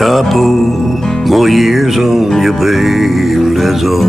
couple more years on you, babe, that's all.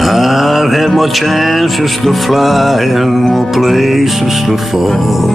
I've had more chances to fly and more places to fall.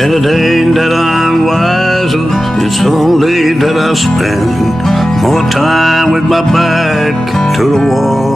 And it ain't that I'm wiser, it's only that I spend more time with my back to the wall.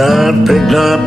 And I picked up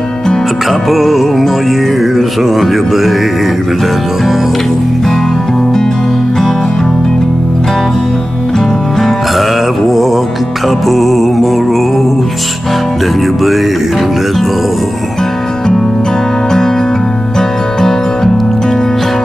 a couple more years on you, baby, that's all. I've walked a couple more roads than you, baby, that's all.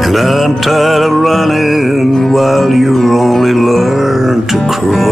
And I'm tired of running while you only learn to crow.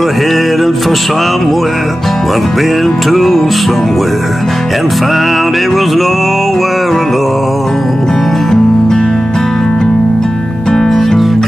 You're heading for somewhere, I've been to somewhere and found it was nowhere all.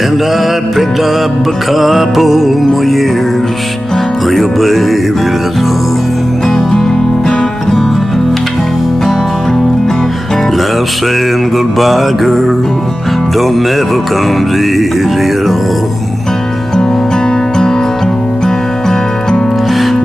And I picked up a couple more years on your baby, that's all. Now saying goodbye, girl, don't never come easy at all.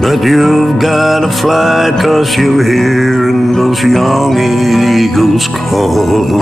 But you've gotta fly cause you're hearing those young eagles call.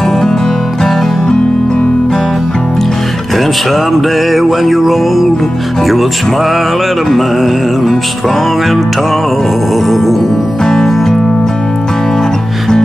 And someday when you're old, you will smile at a man strong and tall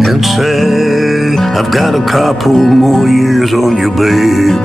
and say, I've got a couple more years on you, babe,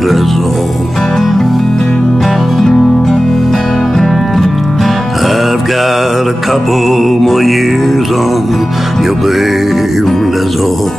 that's all. Got a couple more years on you, babe, that's all.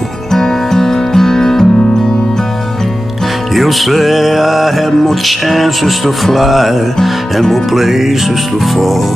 You say I had more chances to fly and more places to fall.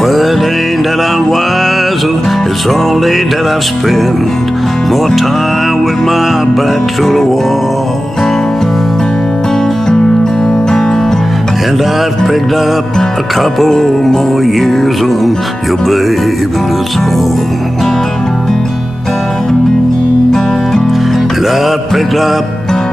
Well, it ain't that I'm wiser, it's only that I spend more time with my back to the wall. And I've picked up a couple more years on your baby, that's all. And I've picked up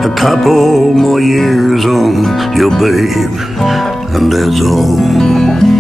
a couple more years on your baby, and that's all.